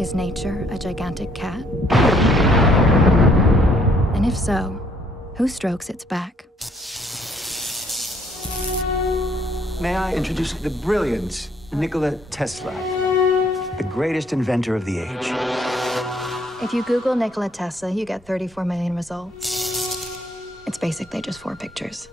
Is nature a gigantic cat? And if so, who strokes its back? May I introduce the brilliant Nikola Tesla, the greatest inventor of the age. If you Google Nikola Tesla, you get 34 million results. It's basically just four pictures.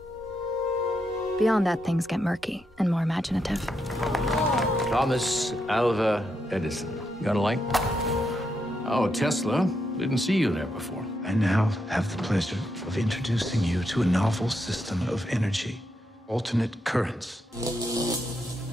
Beyond that, things get murky and more imaginative. Thomas Alva Edison. Got a light? Oh, Tesla. Didn't see you there before. I now have the pleasure of introducing you to a novel system of energy, alternate currents.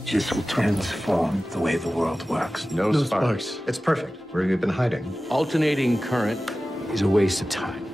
This will transform the way the world works. No, No sparks. sparks. It's perfect. Where have you been hiding? Alternating current is a waste of time.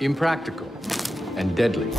Impractical and deadly.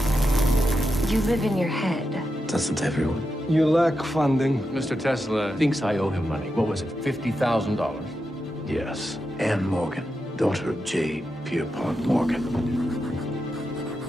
You live in your head. Doesn't everyone? You lack funding. Mr. Tesla thinks I owe him money. What was it, $50,000? Yes. Anne Morgan, daughter of J. Pierpont Morgan.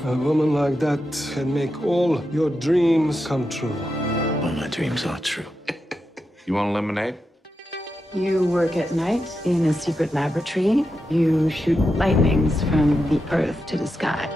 A woman like that can make all your dreams come true. All my dreams are true. You want lemonade? You work at night in a secret laboratory. You shoot lightnings from the earth to the sky.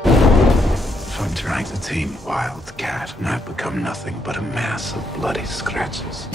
I'm trying to tame Wildcat, and I've become nothing but a mass of bloody scratches,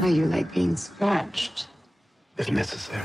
How you like being scratched? if necessary.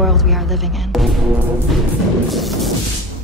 World we are living in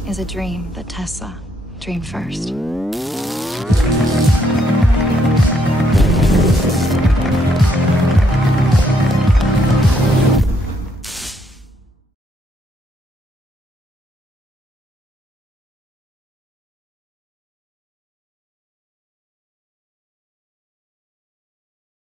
is a dream that Tesla dreamed first.